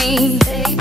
baby.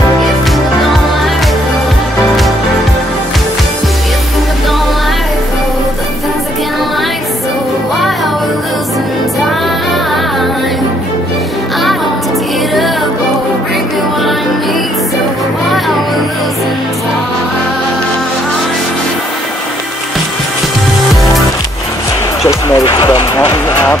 Just made it to Birmingham. Um,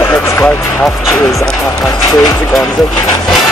the next flight to capture is at half past two to Guernsey.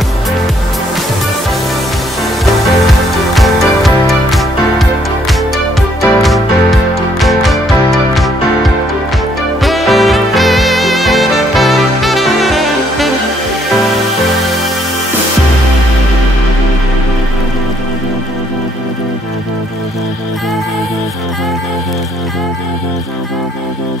You losing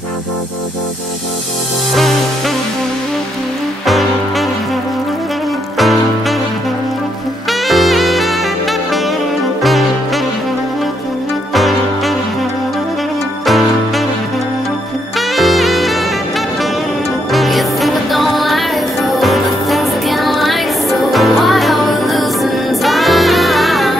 time?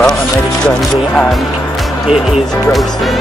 Well, I made it to Guernsey and it is roasting.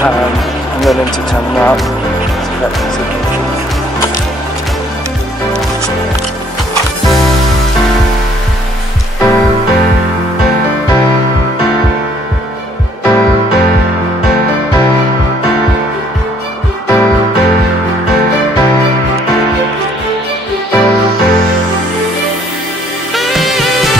Um, I'm going into town now to collect my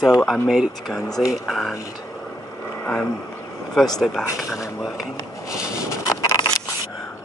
So I made it to Guernsey and I'm first day back and I'm working.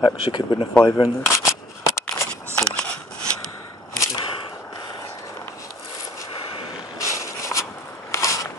I actually could win a fiver in this. So,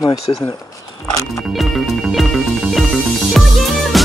nice, isn't it? Oh yeah,